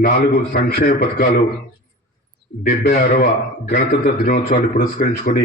నాలుగు సంక్షేమ పథకాలు డెబ్బై ఆరవ గణతంత్ర దినోత్సవాన్ని పురస్కరించుకొని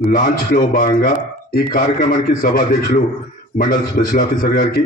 లాంచ్లో భాగంగా ఈ కార్యక్రమానికి సభ అధ్యక్షులు మండల స్పెషల్ ఆఫీసర్ గారికి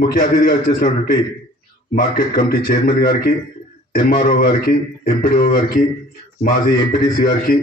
ముఖ్య అతిథిగా చేసినటువంటి మార్కెట్ కమిటీ చైర్మన్ గారికి ఎంఆర్ఓ గారికి ఎంపీడీఓ గారికి మాజీ ఎంపీటీసీ గారికి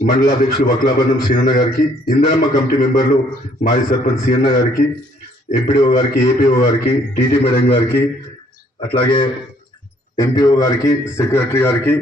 మండలాధ్యక్షులు వక్లాబంధం సీనన్న గారికి ఇందిరమ్మ కమిటీ మెంబర్లు మాజీ సర్పంచ్ సీనన్న గారికి ఎంపీడీఓ గారికి ఏపీఓ గారికి టీటీ మేడం గారికి అట్లాగే ఎంపీఓ గారికి సెక్రటరీ గారికి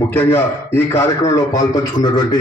ముఖ్యంగా ఈ కార్యక్రమంలో పాల్పంచుకున్నటువంటి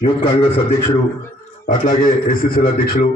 యూత్ కాంగ్రెస్ అధ్యక్షుడు అట్లాగే ఎస్సీసీల అధ్యక్షులు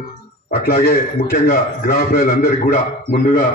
అట్లాగే ముఖ్యంగా గ్రామ ప్రజలందరికీ కూడా ముందుగా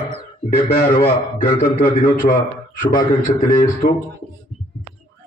డెబ్బై ఆరవ గణతంత్ర దినోత్సవ శుభాకాంక్షలు తెలియజేస్తూ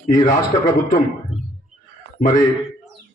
ఈ రాష్ట్ర ప్రభుత్వం మరి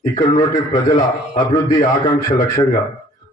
ఇక్కడ ఉన్నటువంటి ప్రజల అభివృద్ధి ఆకాంక్ష లక్ష్యంగా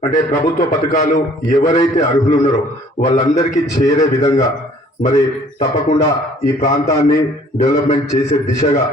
అంటే ప్రభుత్వ పథకాలు ఎవరైతే అర్హులు ఉన్నారో వాళ్ళందరికీ చేరే విధంగా మరి తప్పకుండా ఈ ప్రాంతాన్ని డెవలప్మెంట్ చేసే దిశగా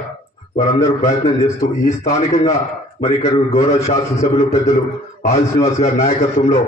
వారందరూ ప్రయత్నం చేస్తూ ఈ స్థానికంగా మరి ఇక్కడ గౌరవ శాసనసభ్యులు పెద్దలు ఆది శ్రీనివాస్ గారి నాయకత్వంలో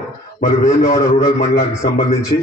మరి వేములవాడ రూరల్ మండలానికి సంబంధించి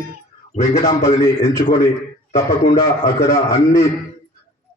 వెంకటాంపల్లిని ఎంచుకొని తప్పకుండా అక్కడ అన్ని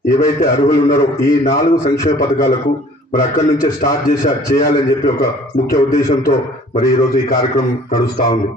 ఏవైతే అర్హులు ఉన్నారో ఈ నాలుగు సంక్షేమ పథకాలకు మరి అక్కడి నుంచే స్టార్ట్ చేశా చేయాలని చెప్పి ఒక ముఖ్య ఉద్దేశంతో మరి ఈరోజు ఈ కార్యక్రమం నడుస్తూ ఉంది.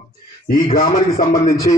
ఈ గ్రామానికి సంబంధించి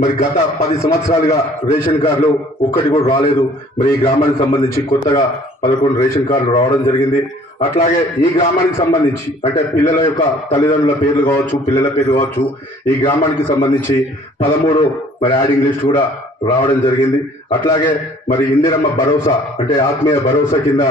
మరి గత పది సంవత్సరాలుగా రేషన్ కార్డులు ఒక్కటి కూడా రాలేదు. మరి ఈ గ్రామానికి సంబంధించి కొత్తగా పదకొండు రేషన్ కార్డులు రావడం జరిగింది. అట్లాగే ఈ గ్రామానికి సంబంధించి అంటే పిల్లల యొక్క తల్లిదండ్రుల పేర్లు కావచ్చు పిల్లల పేర్లు కావచ్చు ఈ గ్రామానికి సంబంధించి పదమూడు మరి యాడింగ్ లిస్ట్ కూడా రావడం జరిగింది. అట్లాగే మరి ఇందిరమ్మ భరోసా అంటే ఆత్మీయ భరోసా కింద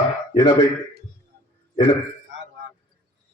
ఎనభై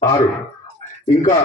ఆరు. ఇంకా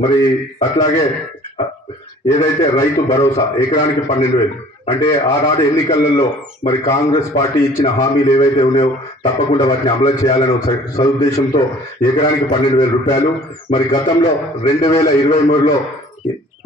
మరి అట్లాగే ఏదైతే రైతు భరోసా ఎకరానికి పన్నెండు వేలు. అంటే ఆనాడు ఎన్నికలలో మరి కాంగ్రెస్ పార్టీ ఇచ్చిన హామీలు ఏవైతే ఉన్నాయో తప్పకుండా వాటిని అమలు చేయాలనే సదుద్దేశంతో ఎకరానికి పన్నెండు వేల రూపాయలు. మరి గతంలో రెండు వేల ఇరవై మూడులో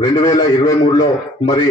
రెండు వేల ఇరవై మూడులో మరి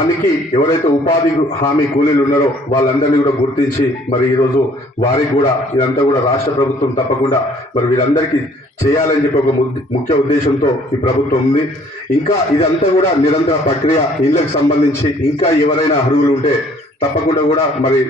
పనికి ఎవరైతే ఉపాధి హామీ కూలీలు ఉన్నారో వాళ్ళందరినీ కూడా గుర్తించి మరి ఈరోజు వారికి కూడా ఇదంతా కూడా రాష్ట్ర ప్రభుత్వం తప్పకుండా మరి వీరందరికీ చేయాలని చెప్పి ఒక ముఖ్య ఉద్దేశంతో ఈ ప్రభుత్వం ఉంది. ఇంకా ఇదంతా కూడా నిరంతర ప్రక్రియ ఇళ్ళకి సంబంధించి ఇంకా ఎవరైనా అర్హులు ఉంటే తప్పకుండా కూడా మరి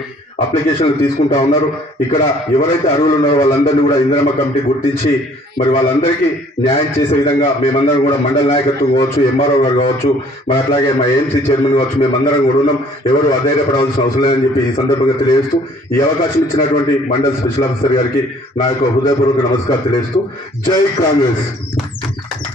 అప్లికేషన్లు తీసుకుంటా ఉన్నారు. ఇక్కడ ఎవరైతే అర్హులు ఉన్నారో వాళ్ళందరినీ కూడా ఇందిరమ్మ కమిటీ గుర్తించి మరి వాళ్ళందరికీ న్యాయం చేసే విధంగా మేమందరం కూడా మండల నాయకత్వం కావచ్చు ఎంఆర్ఓ గారు కావచ్చు మరి అట్లాగే మా ఏఎంసీ చైర్మన్ కావచ్చు మేమందరం కూడా ఉన్నాం. ఎవరు అధైర్యపడవలసిన అవసరం లేదని చెప్పి ఈ సందర్భంగా తెలియజేస్తూ ఈ అవకాశం ఇచ్చినటువంటి మండల స్పెషల్ ఆఫీసర్ గారికి నా యొక్క హృదయపూర్వక నమస్కారం తెలియజేస్తూ జై కాంగ్రెస్.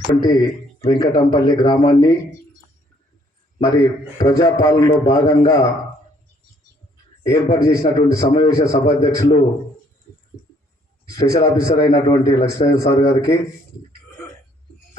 వంటి వెంకటంపల్లి గ్రామాన్ని మరి ప్రజాపాలనలో భాగంగా ఏర్పాటు చేసినటువంటి సమావేశ సభాధ్యక్షులు స్పెషల్ ఆఫీసర్ అయినటువంటి లక్ష్మీనారాయణ సార్ గారికి.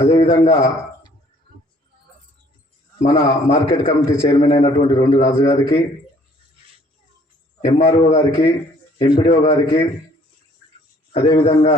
అదేవిధంగా మన మార్కెట్ కమిటీ చైర్మన్ అయినటువంటి రెండు రాజు గారికి ఎంఆర్ఓ గారికి ఎంపీడీఓ గారికి అదేవిధంగా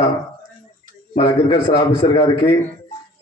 మన అగ్రికల్చర్ ఆఫీసర్ గారికి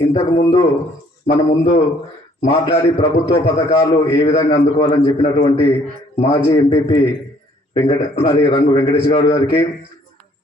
ఇంతకుముందు మన ముందు మాట్లాడి ప్రభుత్వ పథకాలు ఏ విధంగా అందుకోవాలని చెప్పినటువంటి మాజీ ఎంపీపీ వెంకట మరి రంగు వెంకటేష్ గౌడ్ గారికి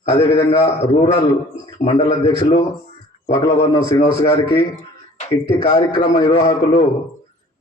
అదేవిధంగా రూరల్ మండల అధ్యక్షులు వకలవర్ణం శ్రీనివాస్ గారికి ఇట్టి కార్యక్రమ నిర్వాహకులు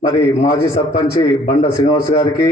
మరి మాజీ సర్పంచి బండ శ్రీనివాస్ గారికి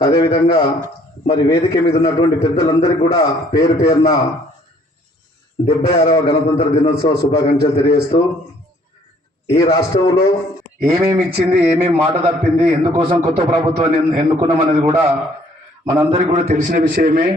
అదేవిధంగా మరి వేదిక మీద ఉన్నటువంటి పెద్దలందరికీ కూడా పేరు పేరున డెబ్బై ఆరవ గణతంత్ర దినోత్సవ శుభాకాంక్షలు తెలియజేస్తూ ఈ రాష్ట్రంలో ఏమేమి ఇచ్చింది ఏమేమి మాట తప్పింది ఎందుకోసం కొత్త ప్రభుత్వాన్ని ఎన్- ఎన్నుకున్నాం అనేది కూడా మనందరికీ కూడా తెలిసిన విషయమే.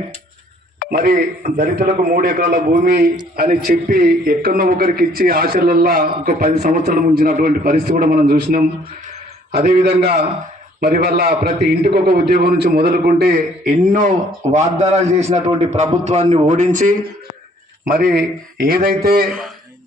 మరి దళితులకు మూడు ఎకరాల భూమి అని చెప్పి ఎక్కడో ఒకరికి ఇచ్చి ఆశలల్లా ఒక పది సంవత్సరాలు ముంచినటువంటి పరిస్థితి కూడా మనం చూసినాం. అదేవిధంగా మరి వల్ల ప్రతి ఇంటికి ఒక ఉద్యోగం నుంచి మొదలుకుంటే ఎన్నో వాగ్దానాలు చేసినటువంటి ప్రభుత్వాన్ని ఓడించి మరి ఏదైతే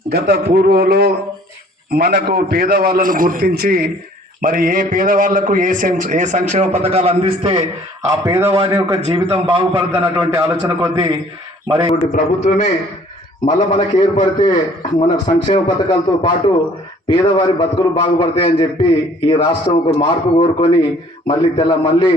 గత పూర్వంలో మనకు పేదవాళ్ళను గుర్తించి మరి ఏ పేదవాళ్ళకు ఏ ఏ సంక్షేమ పథకాలు అందిస్తే ఆ పేదవాడి యొక్క జీవితం బాగుపడుతుంది అన్నటువంటి ఆలోచన కొద్దీ మరి ప్రభుత్వమే మళ్ళీ మనకి ఏర్పడితే మనకు సంక్షేమ పథకాలతో పాటు పేదవారి బతుకులు బాగుపడతాయని చెప్పి ఈ రాష్ట్రం ఒక మార్పు కోరుకొని మళ్ళీ తెల్ల మళ్ళీ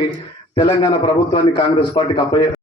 తెలంగాణ ప్రభుత్వాన్ని కాంగ్రెస్ పార్టీకి అప్పయ్య